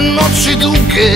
noći duge.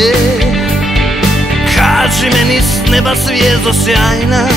Kaži meni s neba zvijezdo sjajna.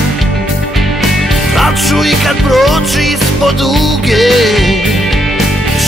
Da ću i kad proći ispod duge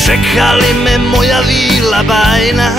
Čeka li me moja vila bajna?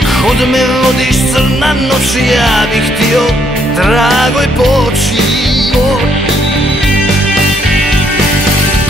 Kud me vodiš crna noć ja bih htio dragoj poći.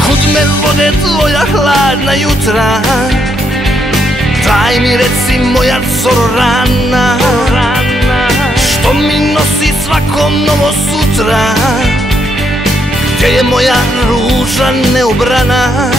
Kud me vode tvoja hladna jutra Daj mi reci moja coro rana. Što mi nosi svako novo sutra? Gdje je moja ruža neubrana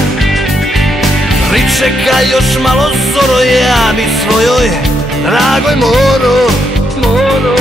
Pričeka još malo zoro Ja bi svojoj dragoj moro. Moro.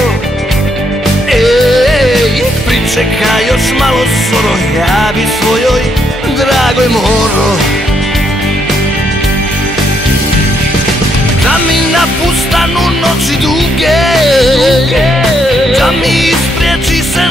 Ej, pričeka još malo zoro Ja bi svojoj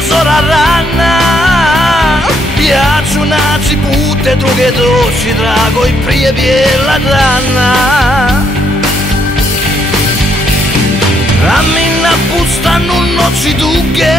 zora rana. Ja ću naći pute druge doći dragoj prije bijela dana. Da mi napustanu noći duge.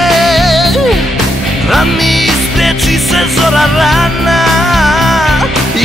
Da mi ispriječi se zora rana.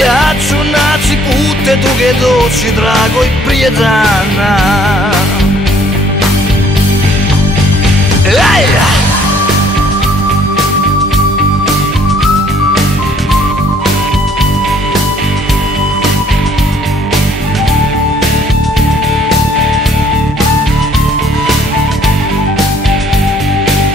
Ja ću naći pute duge doći dragoj prije dana. Ej!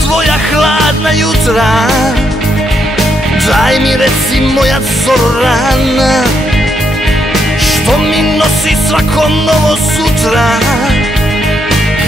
Tvoja hladna jutra. Daj mi reci moja coro rana Što mi nosi svako novo sutra?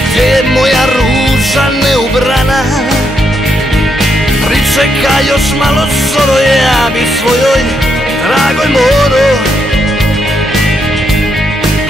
Gdje je moja ruža neubrana? Pričeka još malo zoro Ja bi svojoj dragoj moro.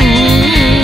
Mm,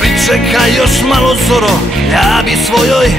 Pričeka još malo zoro Ja bi svojoj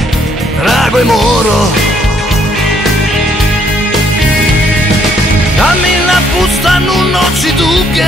dragoj moro. Da mi napustanu noći duge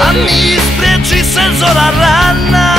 A mi ispriječi se zora rana.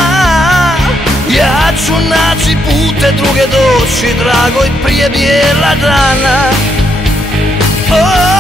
Ja ću naći pute druge doći dragoj prije bijela dana. O,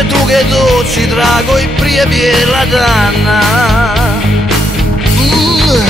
pute druge doći dragoj prije bijela dana Mm.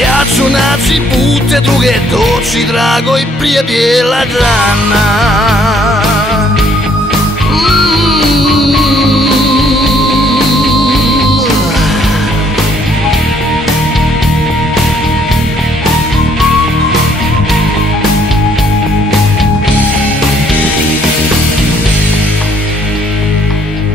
Ja ću naći pute druge doći dragoj prije bijela dana